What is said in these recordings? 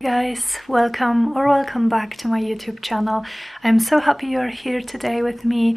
guys welcome or welcome back to my youtube channel. I'm so happy you're here today with me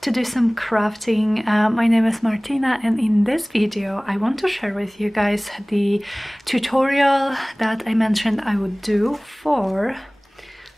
to do some crafting. Uh, my name is Martyna and in this video i want to share with you guys the tutorial that i mentioned i would do for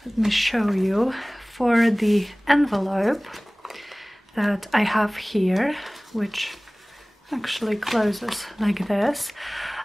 let me show you for the envelope that i have here which actually closes like this.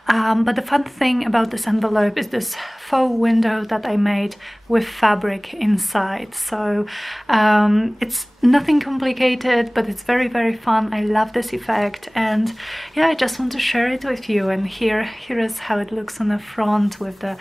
Um, but the fun thing about this envelope is this faux window that I made with fabric inside. So um, it's nothing complicated, but it's very, very fun. I love this effect. And yeah, I just want to share it with you. And here, here is how it looks on the front with the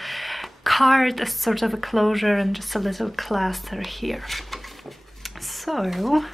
card as sort of a closure and just a little cluster here. So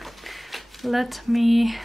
let me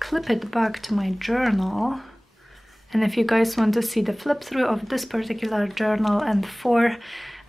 clip it back to my journal and if you guys want to see the flip through of this particular journal and four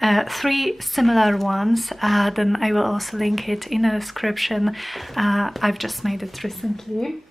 uh, three similar ones uh, then I will also link it in the description. Uh, I've just made it recently.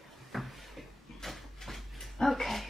Okay.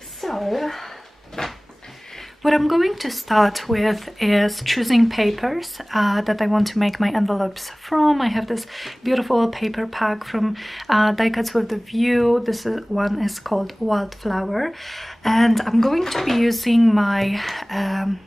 So what I'm going to start with is choosing papers uh, that I want to make my envelopes from. I have this beautiful paper pack from uh, Die Cuts with the View. This is, one is called Wildflower. And I'm going to be using my um,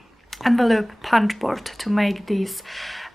envelope punch board to make these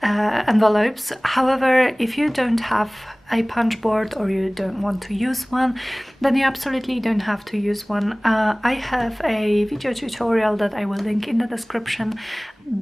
uh, envelopes. However, if you don't have a punch board or you don't want to use one, then you absolutely don't have to use one. Uh, I have a video tutorial that I will link in the description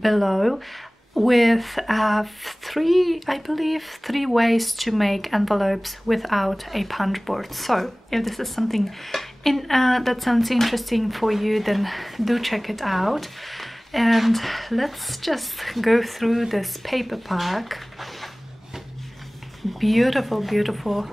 below with uh, three, I believe, three ways to make envelopes without a punch board. So if this is something in, uh, that sounds interesting for you, then do check it out. And let's just go through this paper pack beautiful beautiful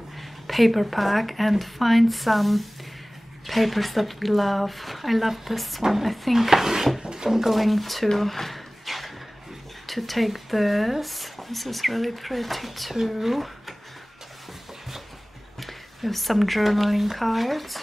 paper pack and find some papers that we love. I love this one. I think I'm going to to take this. This is really pretty too. There's some journaling cards.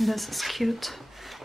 This is cute.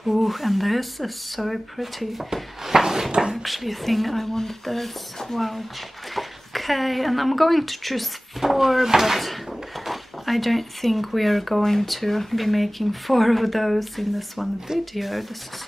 Ooh, and this is so pretty. I actually think I want this. Wow Okay, and I'm going to choose four, but I don't think we are going to be making four of those in this one video. This is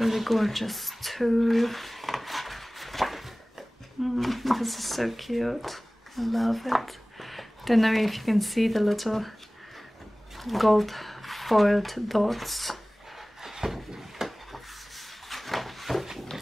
really gorgeous too. Mm, this is so cute. I love it. Don't know if you can see the little gold foiled dots.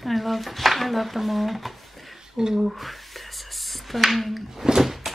I love I love them all. Ooh, stunning.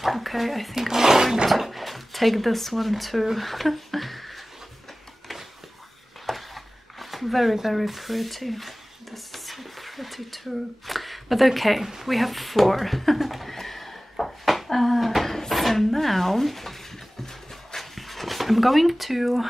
Okay, I think I'm going to take this one too. very, very pretty. This is so pretty too. But okay, we have four. uh, so now I'm going to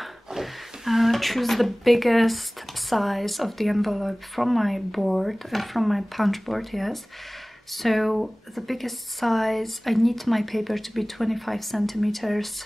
uh, choose the biggest size of the envelope from my board, uh, from my punch board, yes. So the biggest size, I need my paper to be 25 centimeters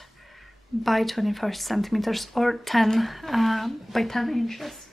by 25 centimeters or 10 uh, by 10 inches.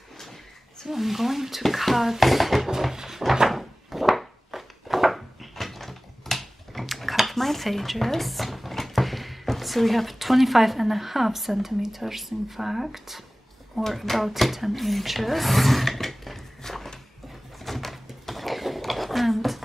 So I'm going to cut cut my pages. So we have 25 and a half centimeters in fact, or about 10 inches.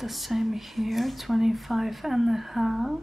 The same here 25 and a half.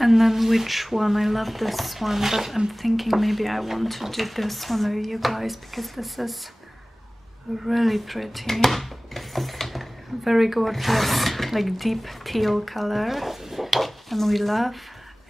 And then which one? I love this one but I'm thinking maybe I want to do this one with you guys because this is really pretty. Very gorgeous like deep teal color. And we love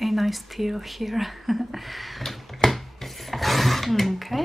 a nice teal here. Hmm, okay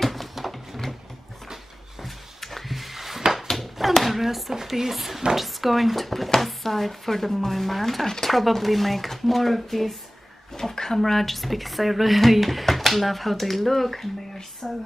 the rest of these I'm just going to put aside for the moment. I'll probably make more of these off camera just because I really love how they look and they are so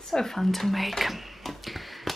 so fun to make.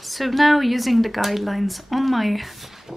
So now using the guidelines on my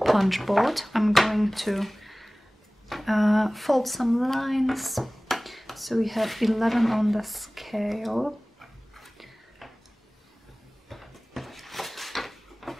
punch board I'm going to uh, fold some lines So we have 11 on the scale.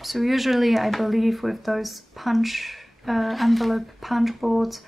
So usually I believe with those punch uh, envelope punch boards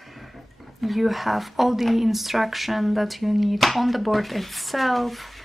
you have all the instruction that you need on the board itself.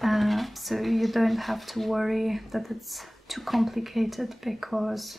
Uh, so you don't have to worry that it's too complicated because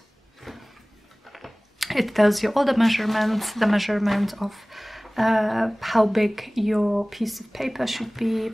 it tells you all the measurements the measurement of uh, how big your piece of paper should be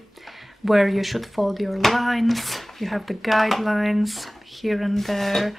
where you should fold your lines. You have the guidelines here and there.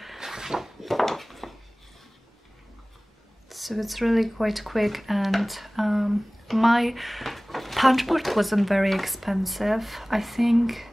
So it's really quite quick and um, my punch board wasn't very expensive. I think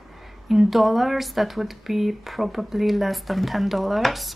in dollars that would be probably less than ten dollars.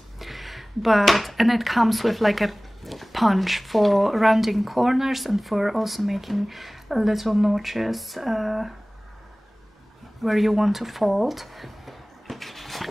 But and it comes with like a punch for rounding corners and for also making little notches uh, where you want to fold.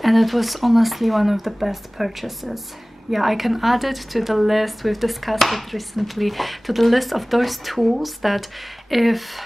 And it was honestly one of the best purchases. Yeah I can add it to the list. We've discussed it recently to the list of those tools that if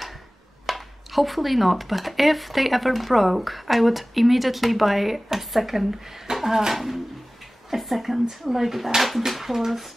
hopefully not but if they ever broke I would immediately buy a second um, a second like that because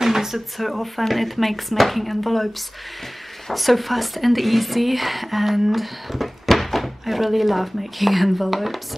I use it so often. It makes making envelopes so fast and easy and I really love making envelopes.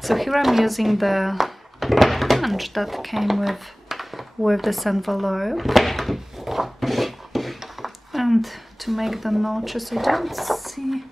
So here I'm using the punch that came with with this envelope. And to make the notches I don't see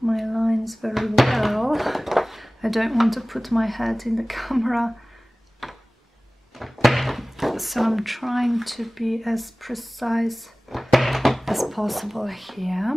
my lines very well. I don't want to put my head in the camera. So I'm trying to be as precise as possible here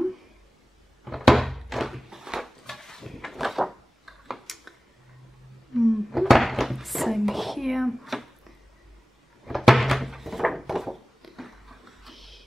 Mm -hmm. Same here.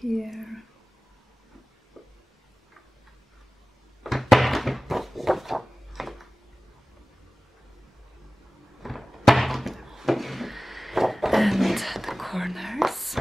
Here. And the corners.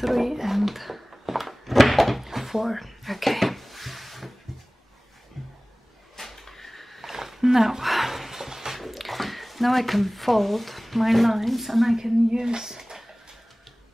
three and four okay now now I can fold my lines and I can use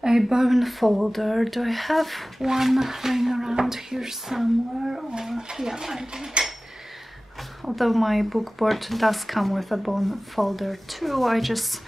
a bone folder. Do I have one laying around here somewhere? Or yeah I do. Although my book board does come with a bone folder too I just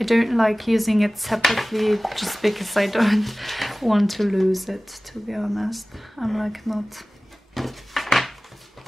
I don't like using it separately just because I don't want to lose it to be honest. I'm like not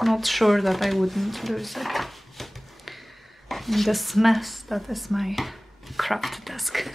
not sure that I wouldn't lose it in this mess that is my craft desk.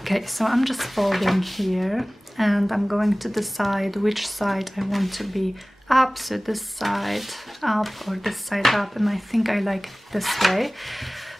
Okay so I'm just folding here and I'm going to decide which side I want to be up. So this side up or this side up and I think I like this way.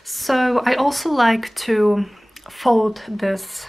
So I also like to fold this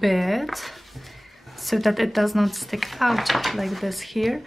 bit so that it does not stick out like this here.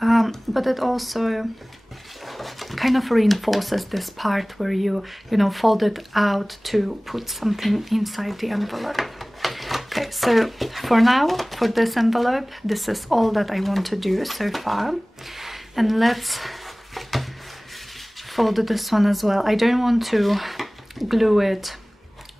Um, but it also kind of reinforces this part where you, you know, fold it out to put something inside the envelope. Okay, so for now, for this envelope, this is all that I want to do so far. And let's fold this one as well. I don't want to glue it.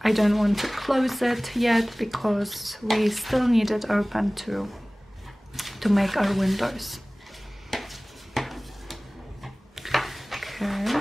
I don't want to close it yet because we still need it open to, to make our windows. Okay.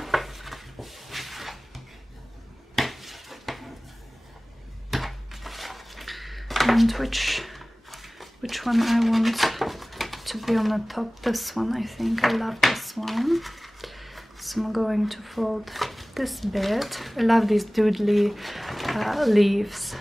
And which which one I want to be on the top? This one, I think. I love this one. So I'm going to fold this bit. I love these doodly uh, leaves.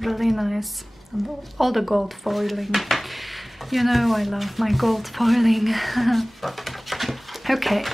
Really nice. And all the gold foiling. You know I love my gold foiling. Okay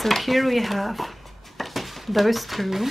so here we have those two.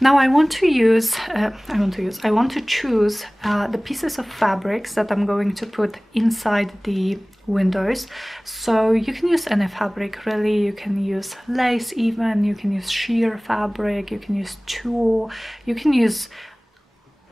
Now I want to use, uh, I want to use, I want to choose uh, the pieces of fabrics that I'm going to put inside the windows. So you can use any fabric really. You can use lace even you can use sheer fabric you can use tulle you can use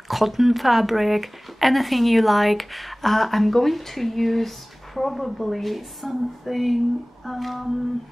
cotton fabric anything you like. Uh, I'm going to use probably something um,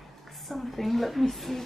something. Let me see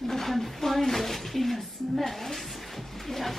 if I can find it in a mess. Yeah.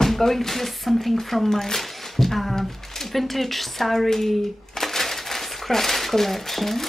I'm going to use something from my uh, vintage sari scraps collection.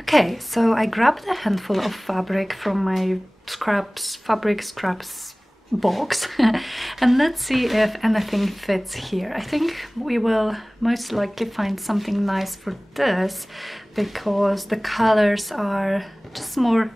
Okay, so I grabbed a handful of fabric from my scraps, fabric scraps box and let's see if anything fits here. I think we will most likely find something nice for this because the colors are just more,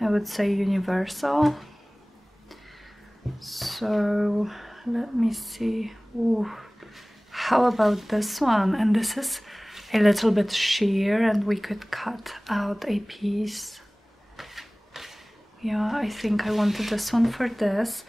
I would say, universal. So let me see. Ooh, how about this one? And this is a little bit sheer and we could cut out a piece yeah I think I wanted this one for this.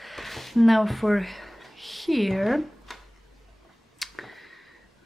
Now for here.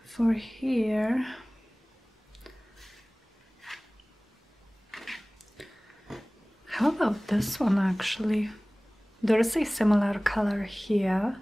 For here. How about this one actually? There is a similar color here.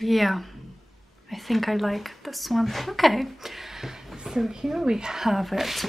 Yeah I think I like this one. Okay so here we have it.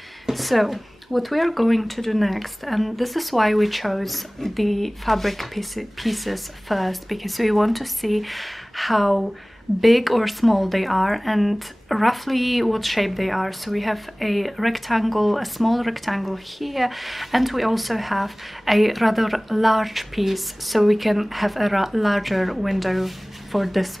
So what we are going to do next and this is why we chose the fabric pieces first because we want to see how big or small they are and roughly what shape they are. So we have a rectangle a small rectangle here and we also have a rather large piece so we can have a larger window for this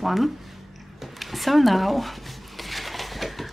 one. So now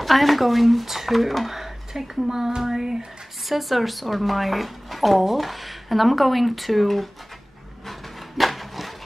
I'm going to take my scissors or my awl and I'm going to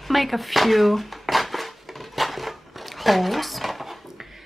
make a few holes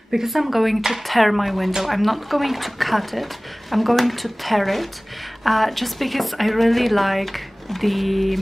because I'm going to tear my window. I'm not going to cut it, I'm going to tear it uh, just because I really like the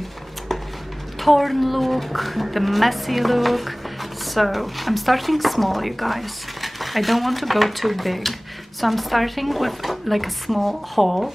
torn look, the messy look. So I'm starting small, you guys. I don't want to go too big. So I'm starting with like a small hole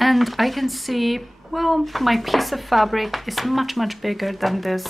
and I can see, well, my piece of fabric is much, much bigger than this.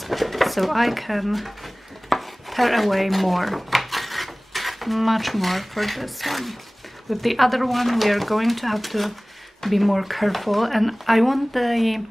So I can tear away more, much more for this one. With the other one, we are going to have to be more careful and I want the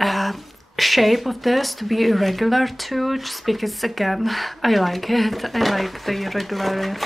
uh, shape of this to be irregular too just because again I like it. I like the irregular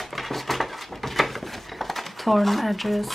torn edges.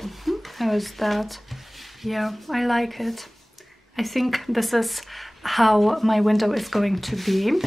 Mm -hmm. how is that? Yeah I like it. I think this is how my window is going to be.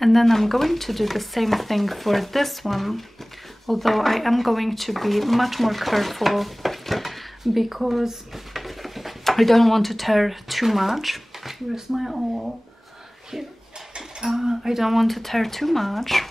And then I'm going to do the same thing for this one although I am going to be much more careful because I don't want to tear too much. Where's my awl? Here. Uh, I don't want to tear too much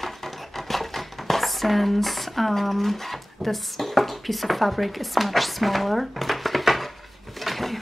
since um, this piece of fabric is much smaller. Okay.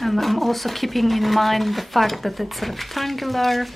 And I'm also keeping in mind the fact that it's rectangular,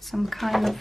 some kind of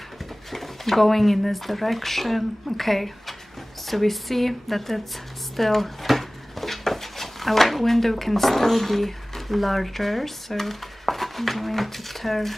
going in this direction. Okay, so we see that it's still our window can still be larger. So I'm going to tear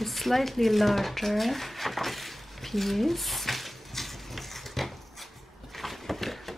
a slightly larger piece.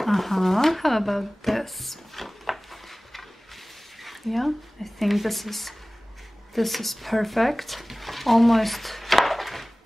Uh-huh how about this? Yeah I think this is this is perfect. Almost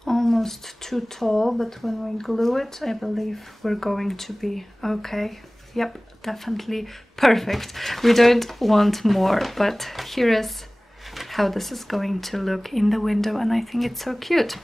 almost too tall but when we glue it I believe we're going to be okay yep definitely perfect. We don't want more, but here is how this is going to look in the window and I think it's so cute.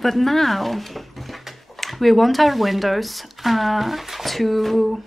But now we want our windows uh, to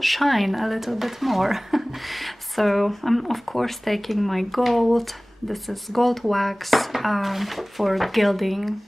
shine a little bit more. so I'm of course taking my gold. This is gold wax um, for gilding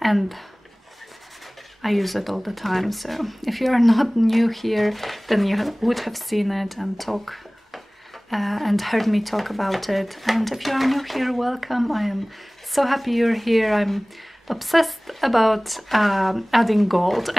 and I use it all the time. So if you are not new here, then you would have seen it and talk uh, and heard me talk about it. And if you are new here, welcome. I am so happy you're here. I'm obsessed about um, adding gold,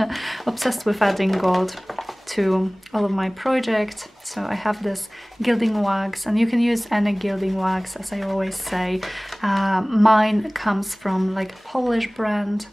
obsessed with adding gold to all of my projects. So I have this gilding wax and you can use any gilding wax as I always say. Uh, mine comes from like a Polish brand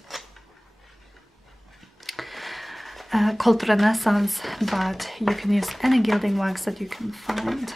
uh, called Renaissance, but you can use any gilding wax that you can find.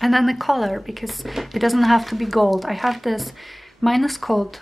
And then the color, because it doesn't have to be gold. I have this, mine is called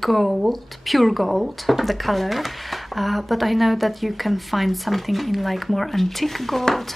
gold, pure gold, the color, uh, but I know that you can find something in like more antique gold.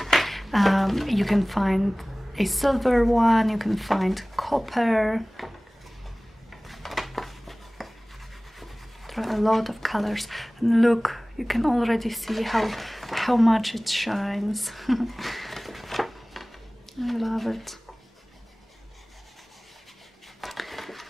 Um, you can find a silver one, you can find copper. There are a lot of colors. And look, you can already see how, how much it shines. I love it.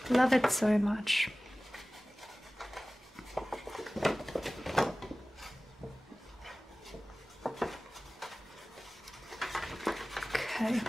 Love it so much. Okay,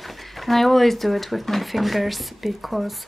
and I always do it with my fingers because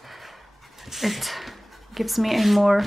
it gives me a more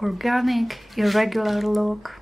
organic, irregular look,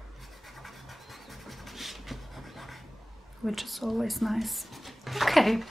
which is always nice. Okay,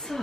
so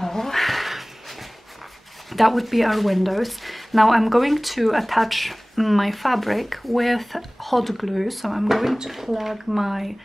that would be our windows. Now I'm going to attach my fabric with hot glue, so I'm going to plug my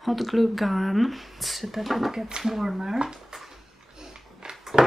hot glue gun so that it gets warmer. So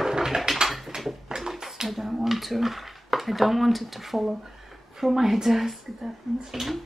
I don't want to I don't want it to fall through my desk definitely.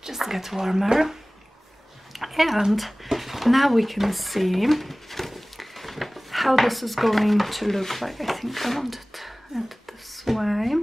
Just get warmer. And now we can see how this is going to look like. I think I want it this way.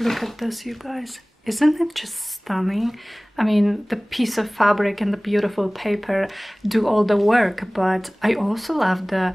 Look at this, you guys. Isn't it just stunning? I mean, the piece of fabric and the beautiful paper do all the work, but I also love the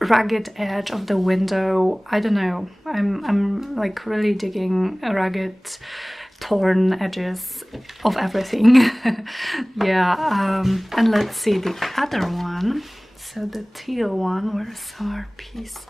ragged edge of the window. I don't know. I'm I'm like really digging ragged torn edges of everything. yeah, um, and let's see the other one. So the teal one, where's our piece?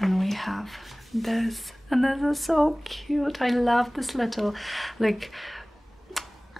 And we have this, and this is so cute. I love this little like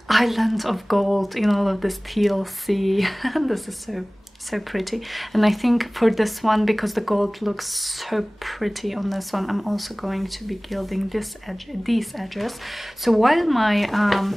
island of gold in all of this teal sea. this is so so pretty and I think for this one because the gold looks so pretty on this one I'm also going to be gilding this edge these edges so while my um,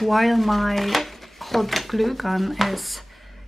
while my hot glue gun is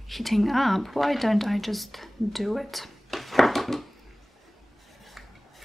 heating up why don't I just do it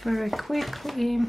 very quickly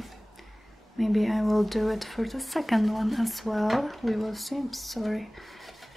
maybe I will do it for the second one as well. We will see. Sorry.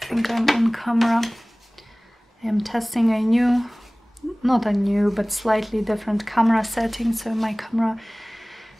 I think I'm on camera. I am testing a new, not a new, but slightly different camera setting. So my camera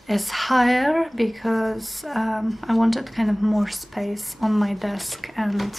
is higher because um, I wanted kind of more space on my desk and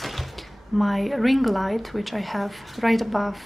my ring light, which I have right above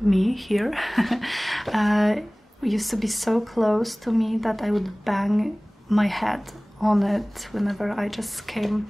me here, uh, used to be so close to me that I would bang my head on it whenever I just came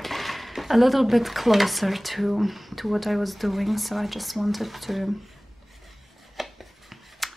a little bit closer to to what I was doing. So I just wanted to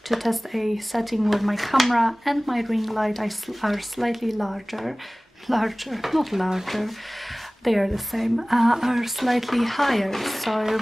to test a setting where my camera and my ring light. Are slightly larger larger not larger. They are the same uh, are slightly higher. So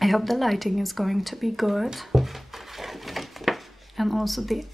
I hope the lighting is going to be good and also the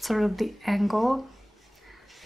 sort of the angle.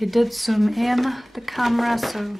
It did zoom in the camera so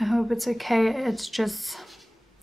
I hope it's okay. It's just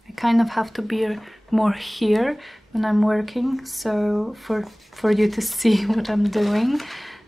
I kind of have to be more here when I'm working so for for you to see what I'm doing.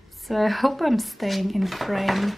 So I hope I'm staying in frame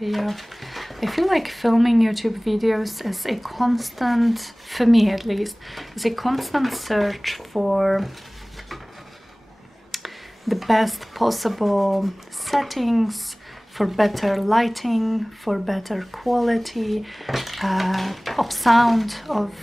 yeah I feel like filming YouTube videos is a constant for me at least is a constant search for the best possible settings for better lighting, for better quality uh, of sound, of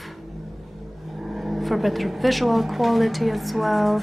for better visual quality as well.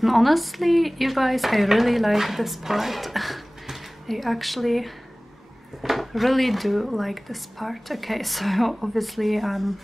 And honestly, you guys, I really like this part. I actually really do like this part. Okay, so obviously I'm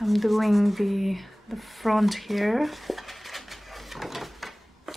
I'm doing the the front here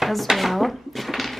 as well.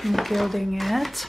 I'm gilding it,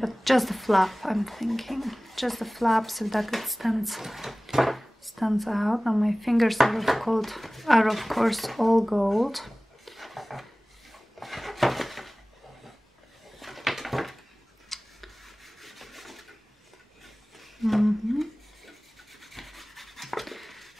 but just the flap. I'm thinking just the flap so that it stands stands out. And my fingers are of are of course all gold.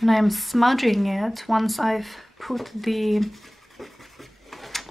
And I'm smudging it once I've put the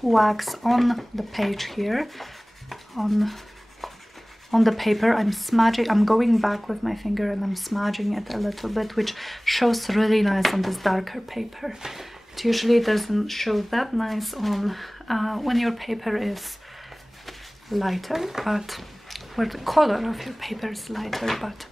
wax on the page here. On on the paper I'm smudging I'm going back with my finger and I'm smudging it a little bit which shows really nice on this darker paper. It usually doesn't show that nice on uh, when your paper is lighter but where the color of your paper is lighter but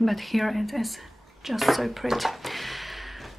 but here it is just so pretty.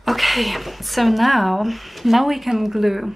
Okay so now now we can glue.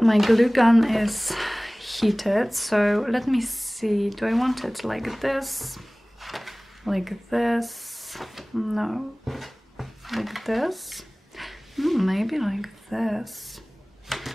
My glue gun is heated so let me see. Do I want it like this? Like this? No. Like this? Mm, maybe like this.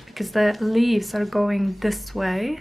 Because the leaves are going this way.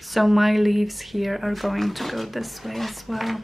So my leaves here are going to go this way as well.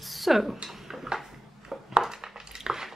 So,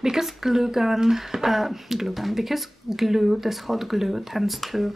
because glue gun, uh, glue gun, because glue, this hot glue tends to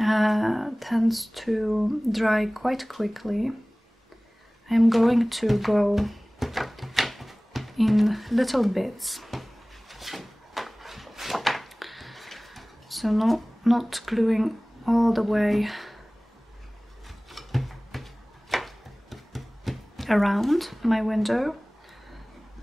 uh, tends to dry quite quickly. I'm going to go in little bits. So not, not gluing all the way around my window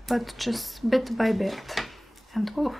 but just bit by bit. And oh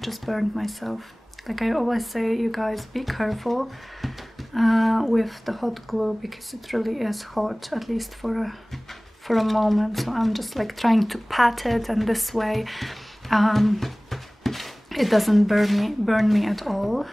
just burned myself. Like I always say you guys be careful uh, with the hot glue because it really is hot at least for a for a moment. So I'm just like trying to pat it and this way um, it doesn't burn me burn me at all.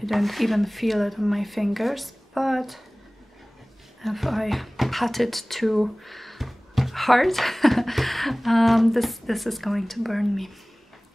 I don't even feel it on my fingers but if I pat it too hard, um, this, this is going to burn me.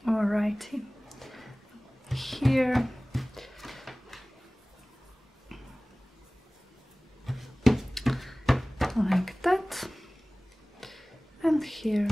Alrighty. Here. Like that. And here.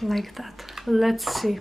Like that. Let's see.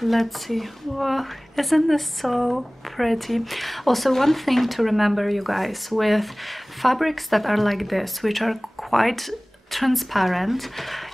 Let's see. Wow, isn't this so pretty? Also, one thing to remember, you guys, with fabrics that are like this, which are quite transparent,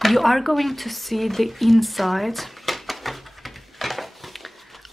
you are going to see the inside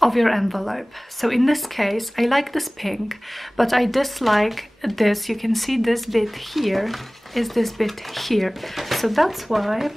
of your envelope. So in this case, I like this pink, but I dislike this. You can see this bit here is this bit here. So that's why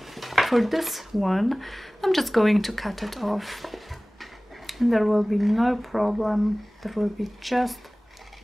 for this one, I'm just going to cut it off and there will be no problem there will be just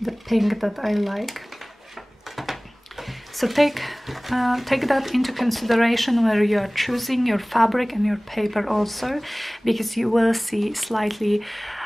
the pink that I like. So take uh, take that into consideration where you are choosing your fabric and your paper also because you will see slightly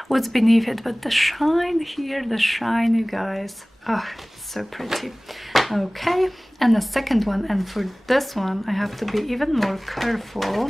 what's beneath it. But the shine here the shine you guys oh so pretty. Okay and the second one and for this one I have to be even more careful.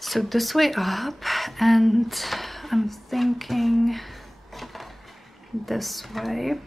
So this way up and I'm thinking this way.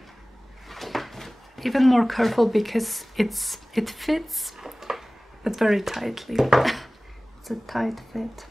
Even more careful because it's it fits but very tightly. It's a tight fit.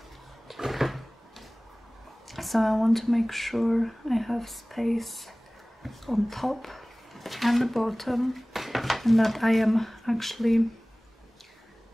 So I want to make sure I have space on top and the bottom and that I am actually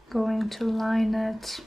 going to line it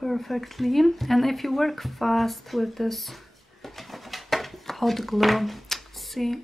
perfectly and if you work fast with this hot glue see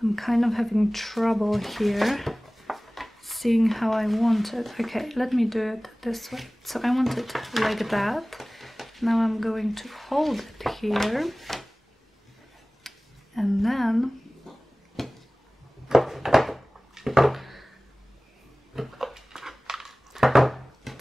I'm kind of having trouble here seeing how I want it. Okay let me do it this way. So I want it like that. Now I'm going to hold it here. And then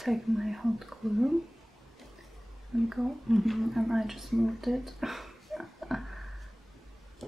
take my hot glue and go mm -hmm, and I just moved it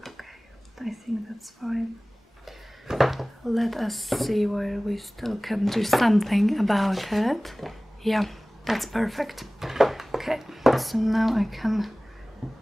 okay I think that's fine. Let us see where we still can do something about it. Yeah, that's perfect. Okay, so now I can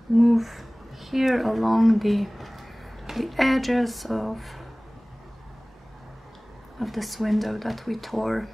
move here along the the edges of of this window that we tore.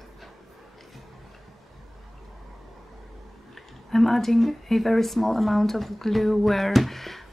I'm adding a very small amount of glue where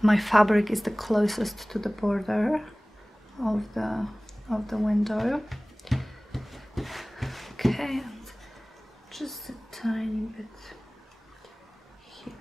my fabric is the closest to the border of the of the window. Okay, just a tiny bit here.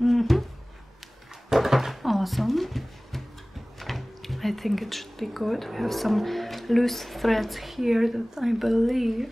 Mm -hmm. Awesome. I think it should be good. We have some loose threads here that I believe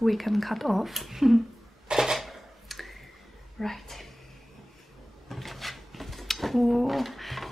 we can cut off. right. Oh,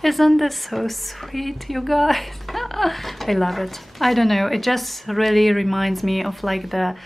isn't this so sweet, you guys? I love it. I don't know, it just really reminds me of like the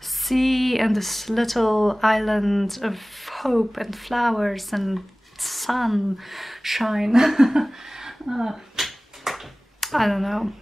sea and this little island of hope and flowers and sunshine. uh, I don't know.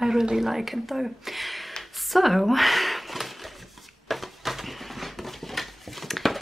I really like it though. So,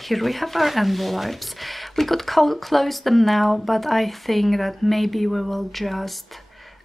here we have our envelopes. We could close them now, but I think that maybe we will just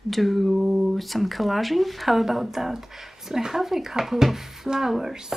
do some collaging. How about that? So I have a couple of flowers,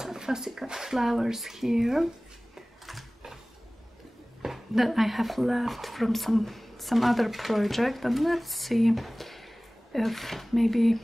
cut flowers here that I have left from some some other project and let's see if maybe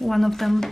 one of them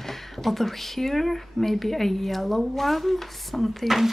although here maybe a yellow one something.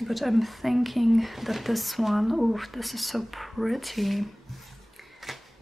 But I'm thinking that this one oh this is so pretty.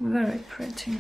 Very pretty.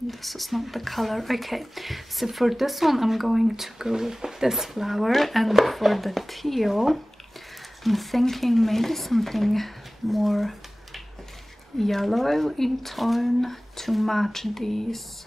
This is not the color. Okay so for this one I'm going to go with this flower. And for the teal I'm thinking maybe something more yellow in tone to match these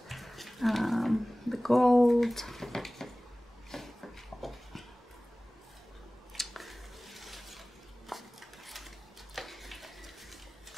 um, the gold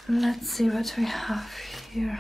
Let's see what we have here.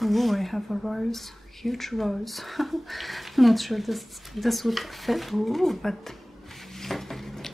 Oh, I have a rose, huge rose. Not sure this this would fit. Oh, but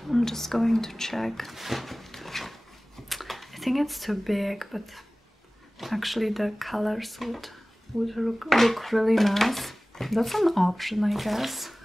I'm just going to check. I think it's too big, but actually the colors would would look, look really nice. That's an option, I guess.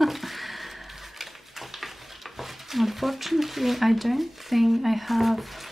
Unfortunately, I don't think I have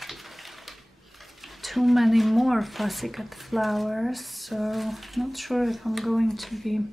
too many more fussy cut flowers so not sure if I'm going to be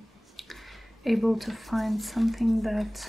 able to find something that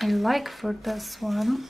I like for this one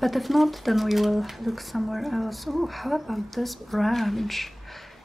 but if not then we will look somewhere else oh how about this branch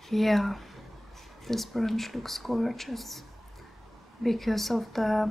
yeah this branch looks gorgeous. Because of the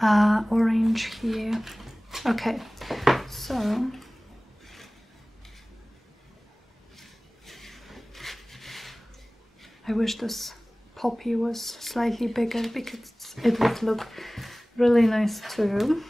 uh, orange here. Okay so. I wish this poppy was slightly bigger because it would look really nice too.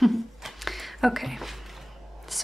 okay,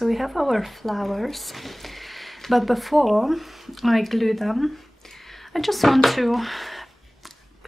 so we have our flowers, but before I glue them, I just want to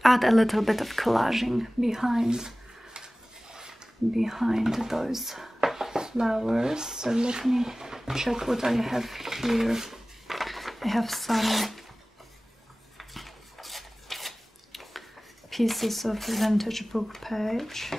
add a little bit of collaging behind behind those flowers. So let me check what I have here. I have some pieces of vintage book page.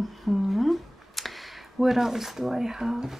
Mm -hmm. What else do I have?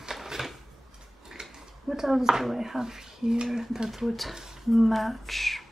What else do I have here that would match?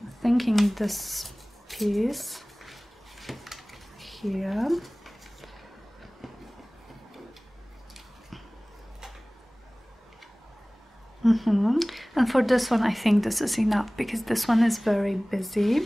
I'm thinking this piece here. Mm -hmm. And for this one, I think this is enough because this one is very busy.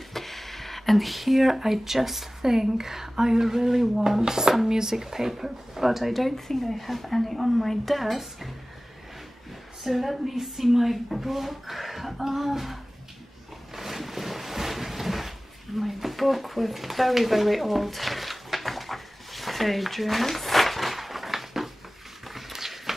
And here I just think I really want some music paper, but I don't think I have any on my desk. So let me see my book. Uh, my book with very, very old pages.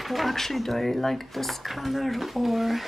Well, actually, do I like this color or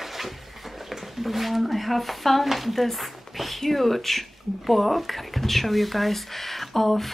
the one I have found this huge book I can show you guys of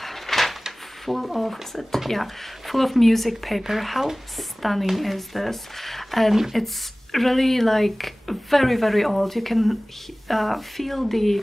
full of is it yeah full of music paper how stunning is this and it's really like very very old you can uh, feel the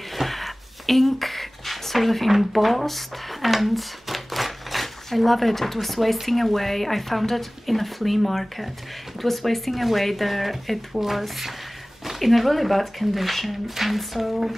ink sort of embossed and I love it. It was wasting away. I found it in a flea market. It was wasting away there. It was in a really bad condition and so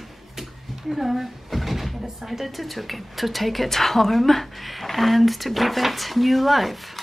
you know I decided to took it to take it home and to give it new life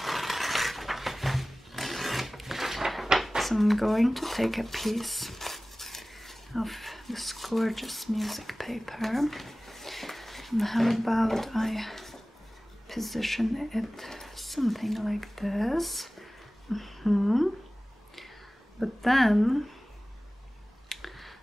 so I'm going to take a piece of this gorgeous music paper and how about I position it something like this mm -hmm. but then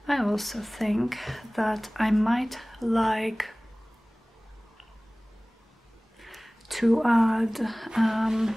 I also think that I might like to add um,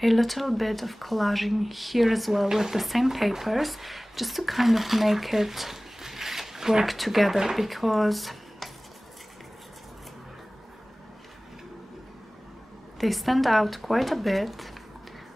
a little bit of collaging here as well with the same papers just to kind of make it work together because they stand out quite a bit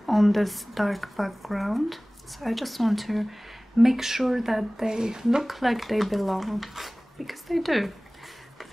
on this dark background. So I just want to make sure that they look like they belong because they do.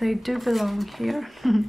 They do belong here.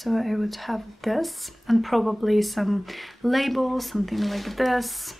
So I would have this and probably some labels something like this.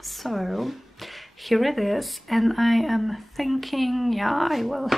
So here it is and I am thinking yeah I will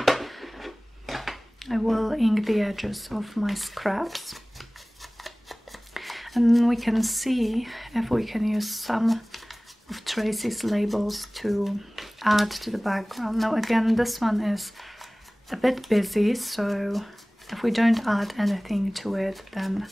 I will ink the edges of my scraps and we can see if we can use some of Tracy's labels to add to the background. Now again this one is a bit busy so if we don't add anything to it then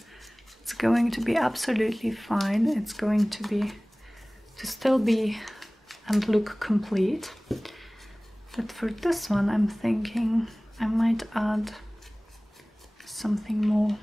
it's going to be absolutely fine. It's going to be to still be and look complete. But for this one I'm thinking I might add something more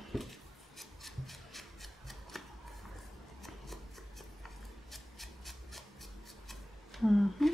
Mm -hmm.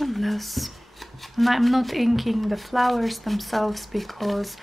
Unless, and I'm not inking the flowers themselves because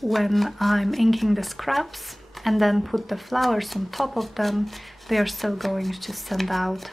when I'm inking the scraps and then put the flowers on top of them, they are still going to stand out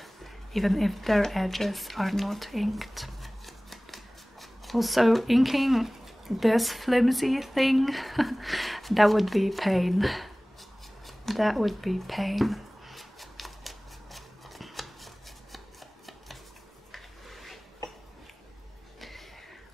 even if their edges are not inked. Also, inking this flimsy thing, that would be pain. That would be pain.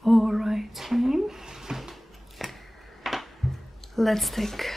Alrighty. Let's take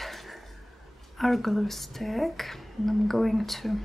our glue stick and I'm going to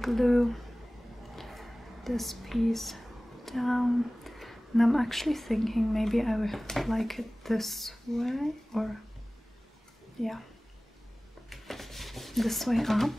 glue this piece down and I'm actually thinking maybe I would like it this way or yeah this way up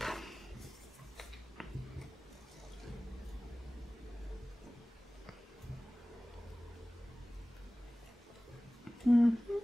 Mm -hmm.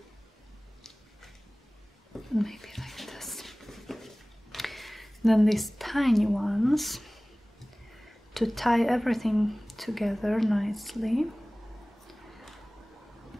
Maybe like this. Then these tiny ones to tie everything together nicely.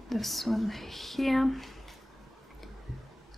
This one here,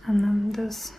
and then this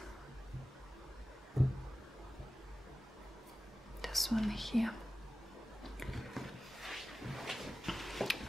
this one here.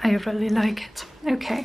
I really like it. Okay,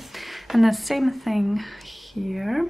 and the same thing here.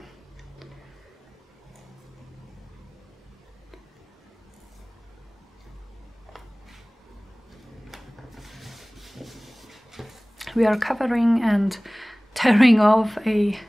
We are covering and tearing off a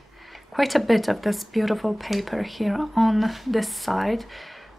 quite a bit of this beautiful paper here on this side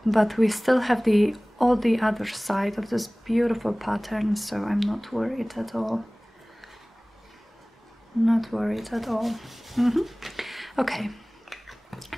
but we still have the all the other side of this beautiful pattern so I'm not worried at all not worried at all. Mm -hmm. Okay,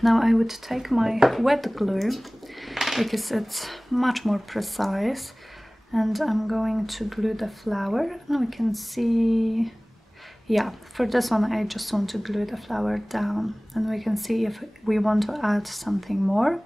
now I would take my wet glue because it's much more precise and I'm going to glue the flower and we can see yeah for this one I just want to glue the flower down and we can see if we want to add something more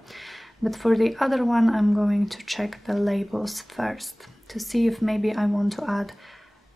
but for the other one I'm going to check the labels first to see if maybe I want to add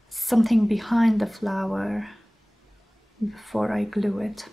something behind the flower before I glue it.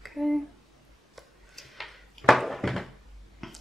Okay.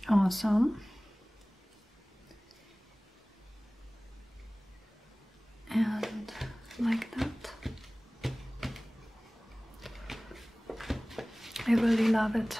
Awesome. And like that. I really love it.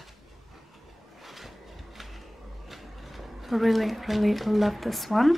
I really really love this one.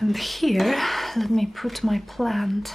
And here let me put my plant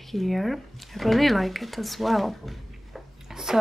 here. I really like it as well. So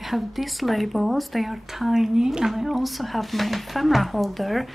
I have these labels, they are tiny, and I also have my ephemera holder,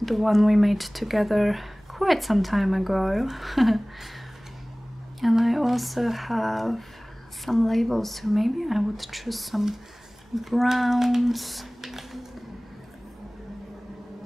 the one we made together quite some time ago. and I also have some labels, so maybe I would choose some browns,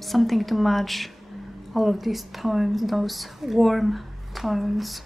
something to match all of these tones, those warm tones.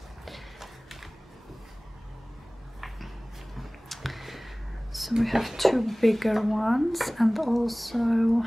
so we have two bigger ones and also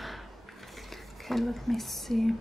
okay let me see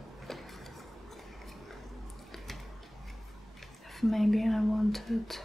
if maybe I wanted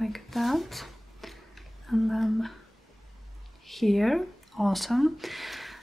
like that and then here awesome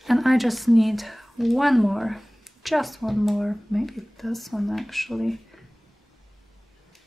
and I just need one more just one more maybe this one actually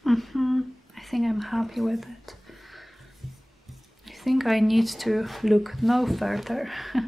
mm -hmm. I think I'm happy with it I think I need to look no further.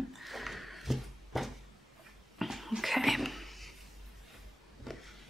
okay.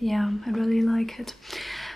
Yeah, I really like it.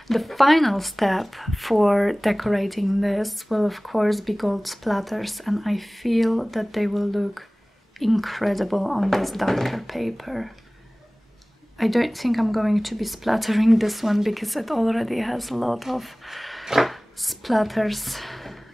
The final step for decorating this will of course be gold splatters and I feel that they will look incredible on this darker paper. I don't think I'm going to be splattering this one because it already has a lot of splatters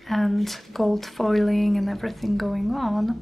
and gold foiling and everything going on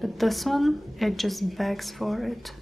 but this one it just begs for it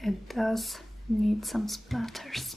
it does need some splatters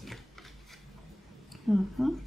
mm -hmm.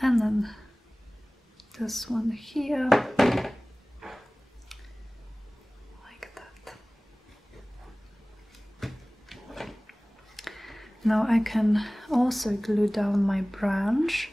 and then this one here like that now I can also glue down my branch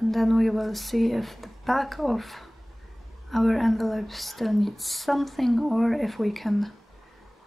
and then we will see if the back of our envelope still needs something or if we can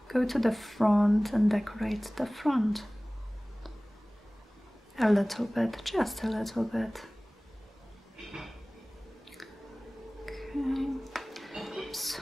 go to the front and decorate the front a little bit, just a little bit. Okay. Oops.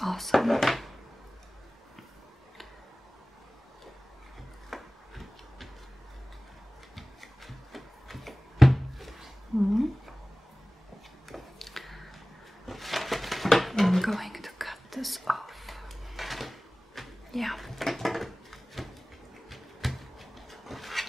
Awesome. Mm. I'm going to cut this off. Yeah.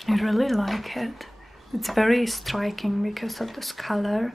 I really like it. It's very striking because of this color.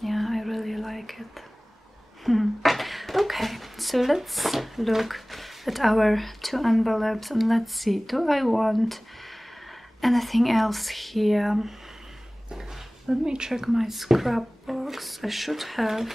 Yeah, I really like it. So let's look at our two envelopes and let's see, do I want anything else here? Let me check my scrap box. I should have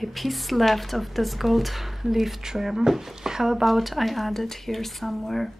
a piece left of this gold leaf trim. How about I add it here somewhere?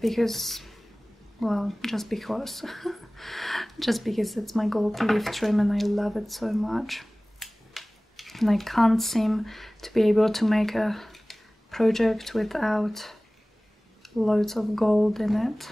Because, well, just because. just because it's my gold leaf trim and I love it so much and I can't seem to be able to make a project without loads of gold in it.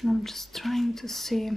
And I'm just trying to see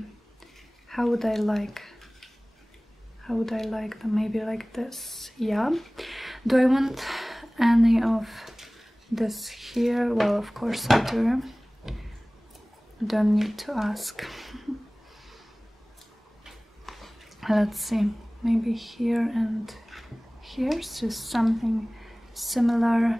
how would I like how would I like them? Maybe like this. Yeah. Do I want any of this here? Well of course I do. Don't need to ask let's see maybe here and here so something similar.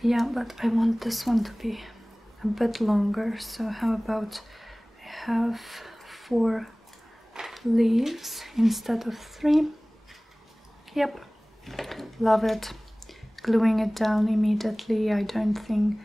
Yeah but I want this one to be a bit longer so how about I have four leaves instead of three? Yep love it. Gluing it down immediately I don't think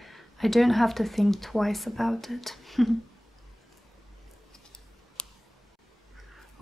I don't have to think twice about it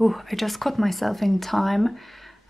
Oh, I just caught myself in time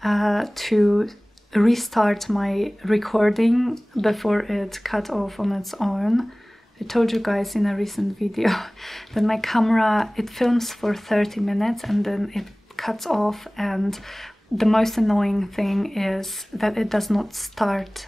uh, to restart my recording before it cut off on its own. I told you guys in a recent video that my camera it films for 30 minutes and then it cuts off and the most annoying thing is that it does not start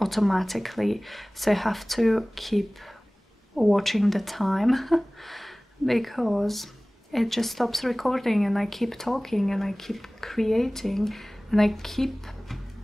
automatically so I have to keep watching the time because it just stops recording and I keep talking and I keep creating and I keep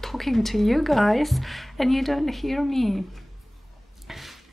talking to you guys and you don't hear me.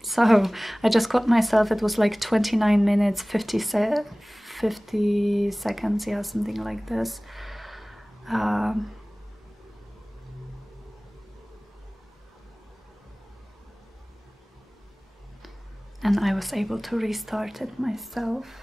So I just got myself, it was like 29 minutes, 50, se 50 seconds, yeah, something like this. Um, and I was able to restart it myself.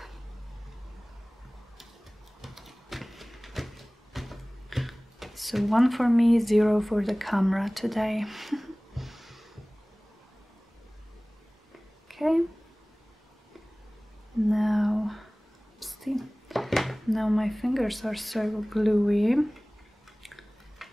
So one for me, zero for the camera today. okay. Now, see, now my fingers are so gluey,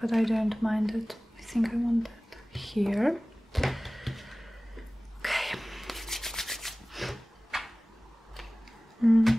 but I don't mind it. I think I want that here. Okay. Mm -hmm.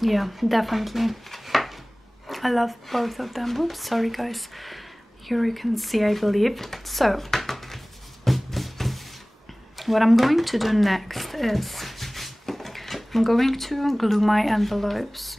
Yeah, definitely. I love both of them. Oops, sorry guys. Here you can see, I believe. So, what I'm going to do next is I'm going to glue my envelopes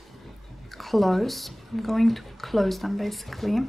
close. I'm going to close them basically.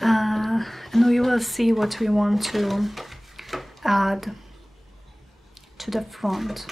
Uh, and we will see what we want to add to the front.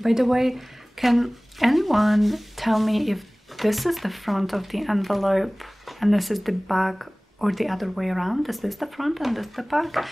By the way, can anyone tell me if this is the front of the envelope and this is the back or the other way around. Is this the front and this the back?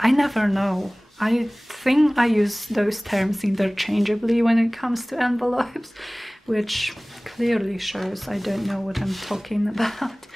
I never know. I think I use those terms interchangeably when it comes to envelopes, which clearly shows I don't know what I'm talking about.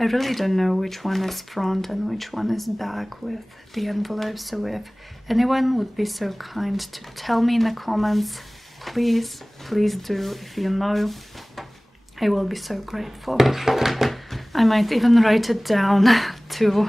I really don't know which one is front and which one is back with the envelope, so if anyone would be so kind to tell me in the comments, please, please do if you know I will be so grateful. I might even write it down to,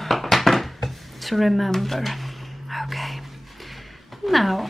to remember. Okay, now,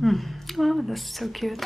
mm, oh, this is so cute.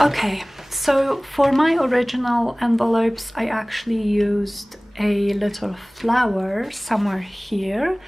Okay, so for my original envelopes, I actually used a little flower somewhere here,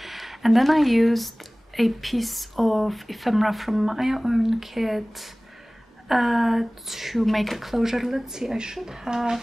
and then I used a piece of ephemera from my own kit uh, to make a closure. Let's see, I should have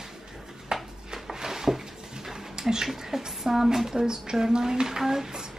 I should have some of those journaling cards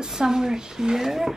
somewhere here.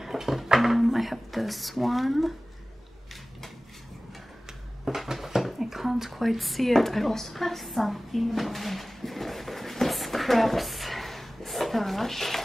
Um, I have this one. I can't quite see it. I also have some in my scraps stash.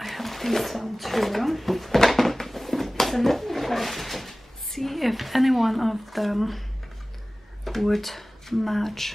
I have this one too. So let me see if any one of them would match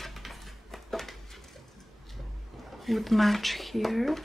would match here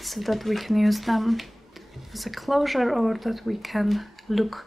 so that we can use them as a closure or that we can look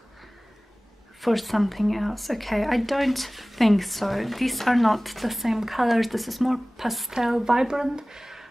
for something else. Okay, I don't think so. These are not the same colors. This is more pastel, vibrant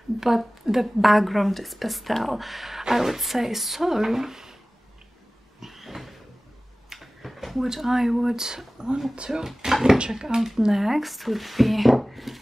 but the background is pastel, I would say. So, what I would want to check out next would be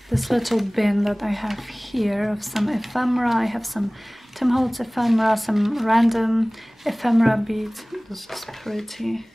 this little bin that I have here of some ephemera. I have some Tim Holtz ephemera, some random ephemera beads. This is pretty.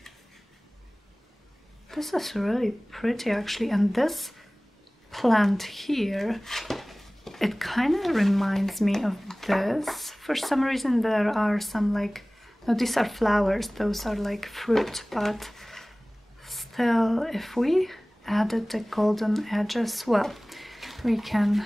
This is really pretty actually, and this plant here it kind of reminds me of this. For some reason there are some like, no these are flowers, those are like fruit, but still if we added the golden edges, well, we can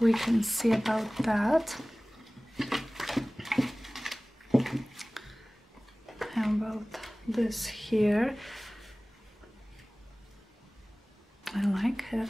we can see about that. How about this here? I like it.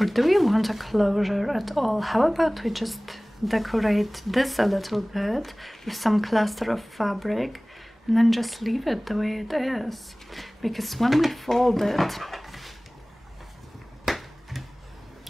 Or do we want a closure at all? How about we just decorate this a little bit with some cluster of fabric and then just leave it the way it is? Because when we fold it,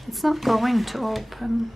it's not going to open.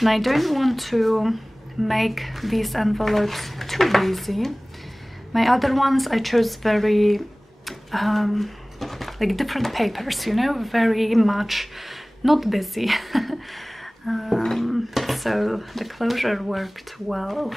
And I don't want to make these envelopes too easy. My other ones I chose very um, like different papers, you know, very much not busy. um, so the closure worked well.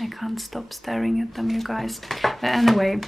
I can't stop staring at them, you guys. But anyway,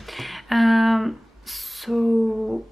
um, so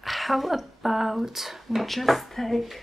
how about we just take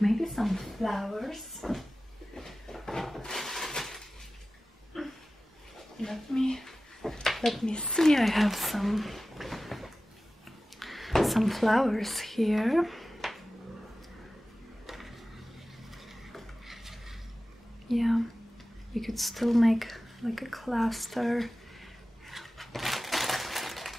maybe some flowers. Let me let me see. I have some some flowers here. Yeah, you could still make like a cluster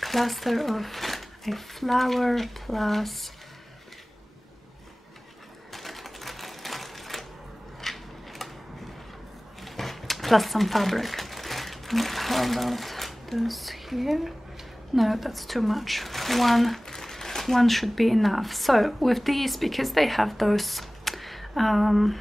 cluster of a flower plus plus some fabric. How about this here? No, that's too much. One, one should be enough. So with these, because they have those um,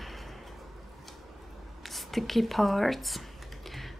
sticky parts,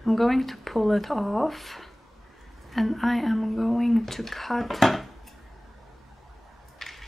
I'm going to pull it off and I am going to cut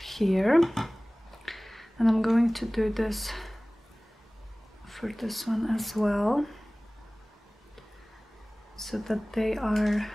here and I'm going to do this for this one as well so that they are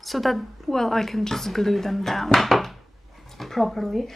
so that well I can just glue them down properly.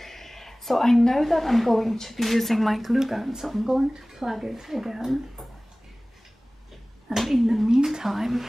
So I know that I'm going to be using my glue gun. So I'm going to plug it again. And in the meantime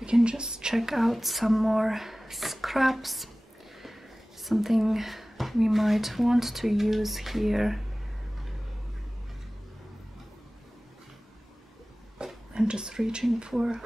we can just check out some more scraps. Something we might want to use here. I'm just reaching for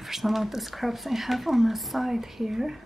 for some of the scraps I have on the side here.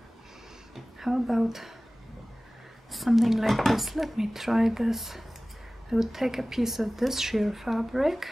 How about something like this? Let me try this. I would take a piece of this sheer fabric,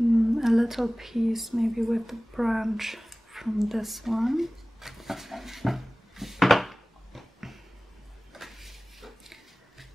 mm, a little piece maybe with the branch from this one.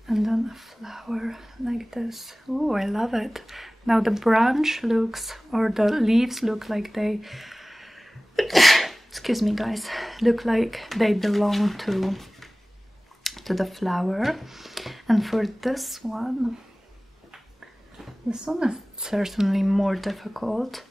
And then a flower like this. Oh, I love it. Now the branch looks, or the leaves look like they, excuse me guys, look like they belong to, to the flower. And for this one, this one is certainly more difficult.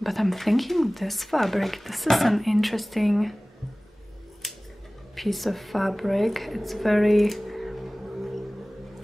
But I'm thinking this fabric, this is an interesting piece of fabric. It's very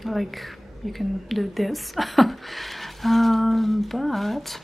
like you can do this um, but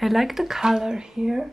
I like the color here.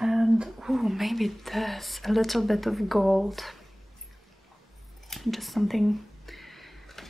And oh maybe this a little bit of gold. Just something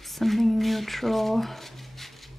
something neutral.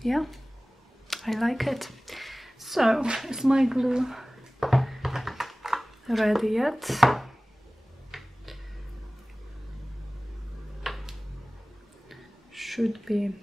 Yeah I like it. So is my glue ready yet? Should be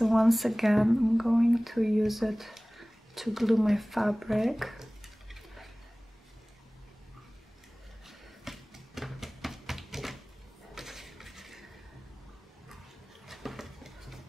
so once again I'm going to use it to glue my fabric.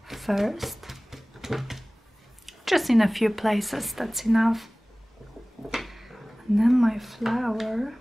First just in a few places that's enough. And then my flower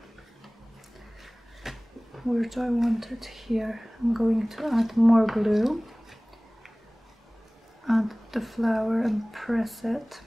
where do I want it here I'm going to add more glue the flower and press it.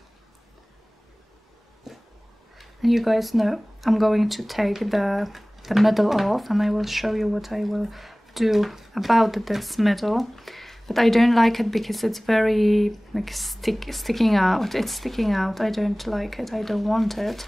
And you guys know I'm going to take the the middle off and I will show you what I will do about this middle. But I don't like it because it's very like stick sticking out. It's sticking out. I don't like it. I don't want it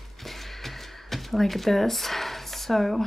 like this. So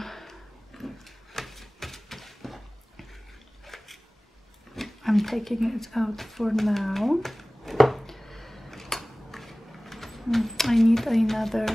I'm taking it out for now hmm, I need another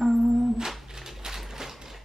um,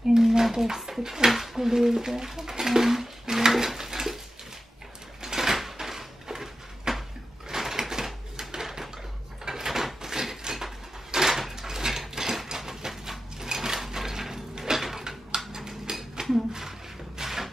another stick of glue there hmm.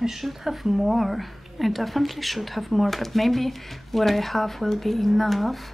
I should have more. I definitely should have more, but maybe what I have will be enough.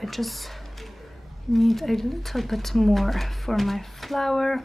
I just need a little bit more for my flower,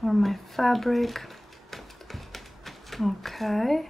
for my fabric. Okay.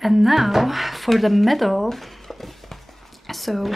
And now for the middle, so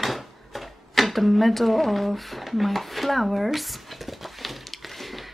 for the middle of my flowers,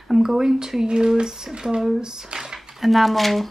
I'm going to use those enamel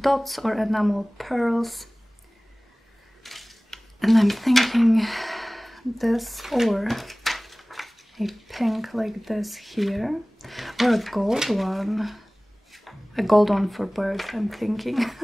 dots or enamel pearls and I'm thinking this or a pink like this here or a gold one. A gold one for both I'm thinking.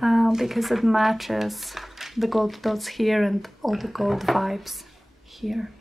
Uh, because it matches the gold dots here and all the gold vibes here.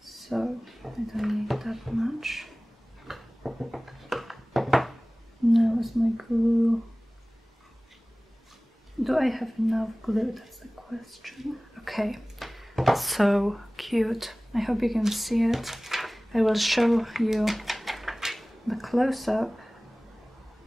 So I don't need that much. Now is my glue. Do I have enough glue? That's the question. Okay, so cute. I hope you can see it. I will show you the close-up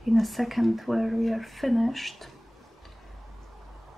in a second where we are finished.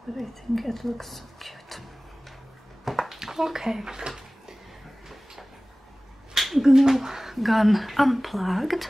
But I think it looks so cute. Okay. Glue gun unplugged.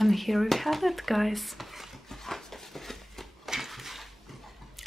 And here we have it, guys.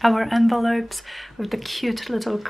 Our envelopes with the cute little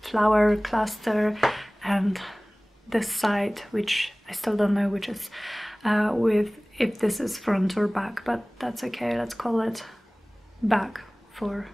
flower cluster and this side, which I still don't know which is uh, with if this is front or back, but that's okay. Let's call it back for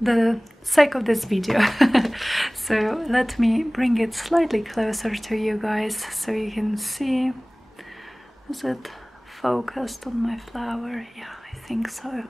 the sake of this video. so let me bring it slightly closer to you guys so you can see. Is it focused on my flower. Yeah, I think so.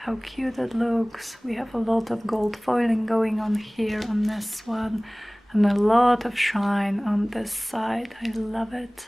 How cute it looks. We have a lot of gold foiling going on here on this one and a lot of shine on this side. I love it.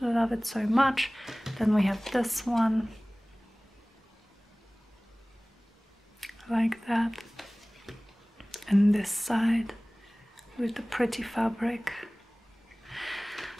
Love it so much. Then we have this one. Like that. And this side with the pretty fabric.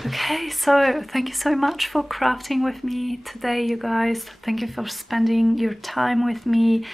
Okay, so thank you so much for crafting with me today, you guys. Thank you for spending your time with me.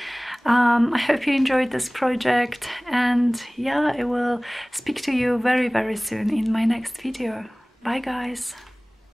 Um, I hope you enjoyed this project and yeah, I will speak to you very, very soon in my next video. Bye, guys.